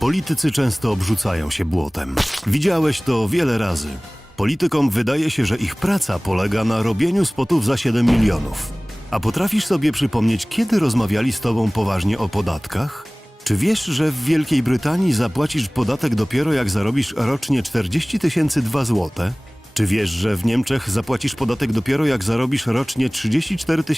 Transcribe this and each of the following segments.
Politycy często obrzucają się błotem. Widziałeś to wiele razy. Politykom wydaje się, że ich praca polega na robieniu spotów za 7 milionów. A potrafisz sobie przypomnieć, kiedy rozmawiali z tobą poważnie o podatkach? Czy wiesz, że w Wielkiej Brytanii zapłacisz podatek dopiero jak zarobisz rocznie 40 tysięcy 2 złote? Czy wiesz, że w Niemczech zapłacisz podatek dopiero jak zarobisz rocznie 34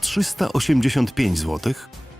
385 zł?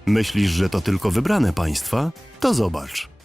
Myślisz, że to tylko wybrane państwa? To zobacz.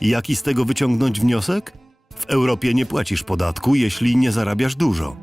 Jaki z tego wyciągnąć wniosek? W Europie nie płacisz podatku, jeśli nie zarabiasz dużo.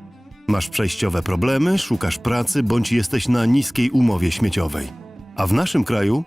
Masz przejściowe problemy, szukasz pracy bądź jesteś na niskiej umowie śmieciowej. A w naszym kraju?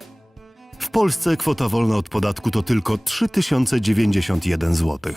W Polsce kwota wolna od podatku to tylko 3091 zł.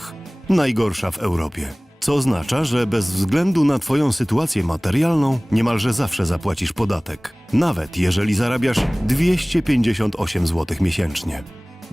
Najgorsza w Europie. Co oznacza, że bez względu na Twoją sytuację materialną niemalże zawsze zapłacisz podatek. Nawet jeżeli zarabiasz 258 zł miesięcznie.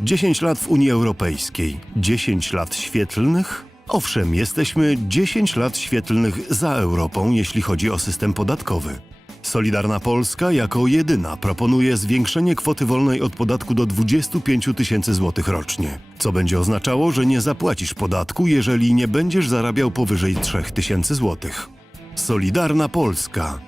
10 lat w Unii Europejskiej, 10 lat świetlnych? Owszem, jesteśmy 10 lat świetlnych za Europą, jeśli chodzi o system podatkowy. Solidarna Polska jako jedyna proponuje zwiększenie kwoty wolnej od podatku do 25 tysięcy złotych rocznie, co będzie oznaczało, że nie zapłacisz podatku, jeżeli nie będziesz zarabiał powyżej 3 tysięcy złotych. Solidarna Polska.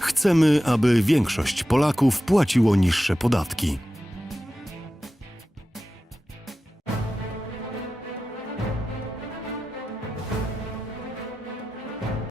Chcemy, aby większość Polaków płaciło niższe podatki.